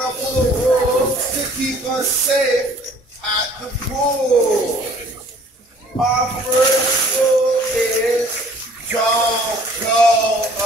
couple of rules to keep us safe at the pool. Our first rule is don't go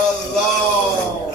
alone.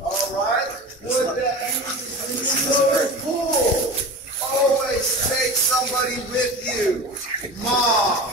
Alright? What that means is pool, always take somebody with you. Mom,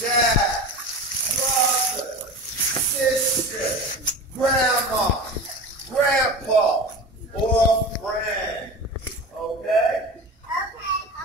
dad, brother, sister, grandma, grandpa, or friend. Okay?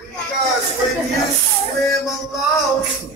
Because when you swim alone,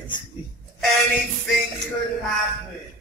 anything could happen.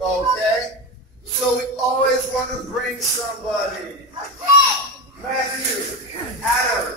Okay? So we always want to bring somebody. Matthew, Adam,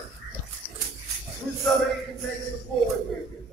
who's somebody you can take to the pool with you?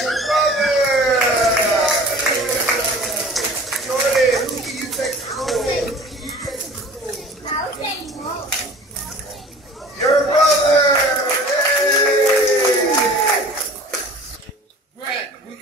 Your brother! Jordan, who can you take to the pool? Who can you take to the pool? Your brother! Yay! Grant, who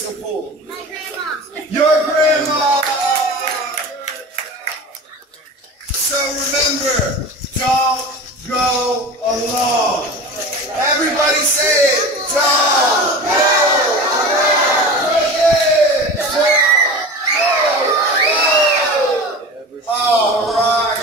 can you take to the pool? Your grandma! So remember, don't go alone. Everybody say it. Don't go alone. Don't go. All right.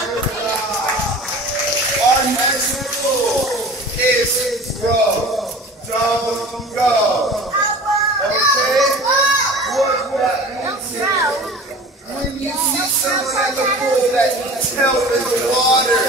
Our next rule is go. Don't go. Okay? What that means is when you see someone in the pool that needs help in the water,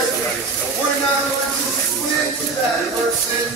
we're not going to swim to that person.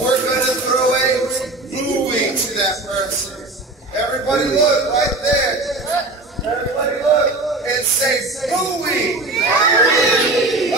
We're going to throw a buoy to that person. Everybody look right there. Everybody look and say buoy.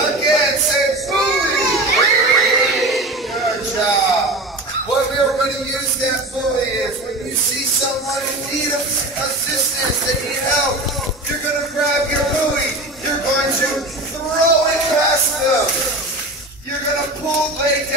Again, say buoy. Good job. What we are going to use that buoy is when you see someone in need of assistance, they need help,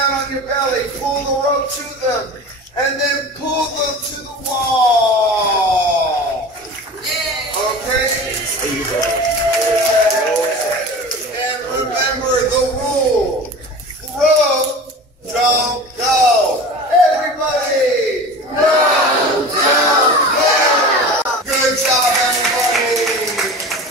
down on your belly, pull the rope to them, and then pull them to the wall.